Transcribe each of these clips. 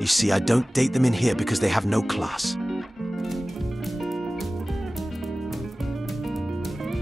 You see, I don't date them in here because they have no class.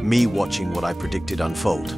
Me watching what I predicted unfold.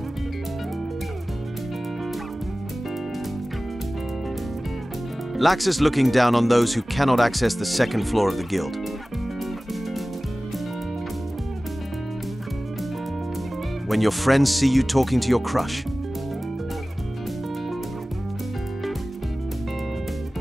Laxus looking down on those who cannot access the second floor of the guild. When your friends see you talking to your crush.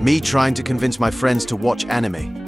Me trying to convince my friends to watch anime.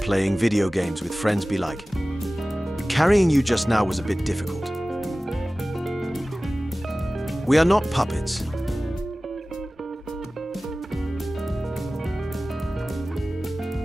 Playing video games with friends be like. Carrying you just now was a bit difficult. We are not puppets.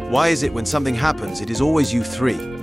Why is it when something happens, it is always you three?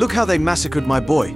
Look how they massacred my boy.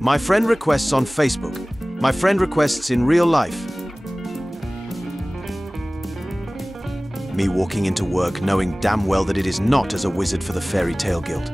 My friend requests on Facebook. My friend requests in real life. Me walking into work knowing damn well that it is not as a wizard for the Fairy Tail Guild.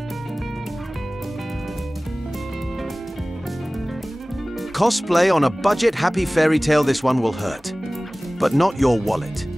Cosplay on a budget happy Fairy Tail this one will hurt. But not your wallet.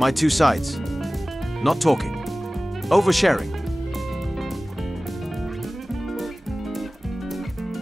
My two sides. Not talking. Oversharing.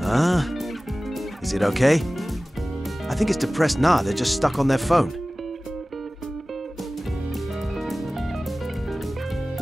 Ah, is it okay? I think it's depressed nah, they're just stuck on their phone.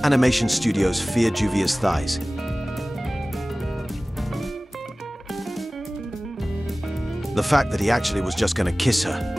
Animation Studios fear Juvia's thighs. The fact that he actually was just gonna kiss her.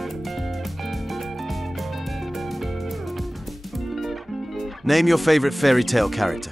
Name your favorite Fairy Tail character.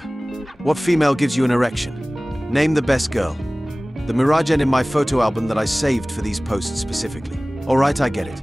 What female gives you an erection? Name the best girl. The Mirajane in my photo album that I saved for these posts specifically. Alright, I get it.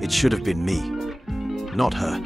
It should have been me, not her.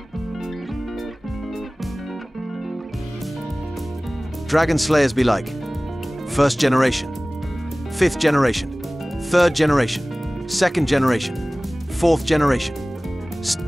Dragon Slayers be like, first generation, fifth generation, third generation, second generation, fourth generation. St-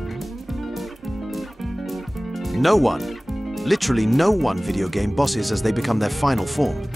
no one, literally no one video game bosses as they become their final form.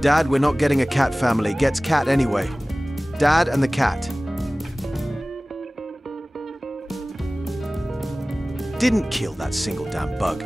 Dad, we're not getting a cat family. Gets cat anyway. Dad and the cat. Didn't kill that single damn bug.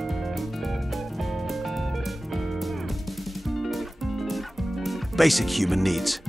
Basic human needs.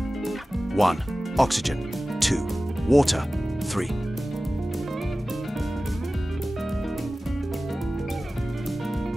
1. Oxygen. 2. Water. 3.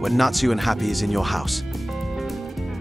When Natsu and Happy is in your house,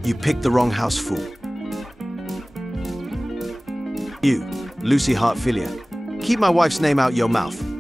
you picked the wrong house, fool. You, Lucy Heartfilia, keep my wife's name out your mouth.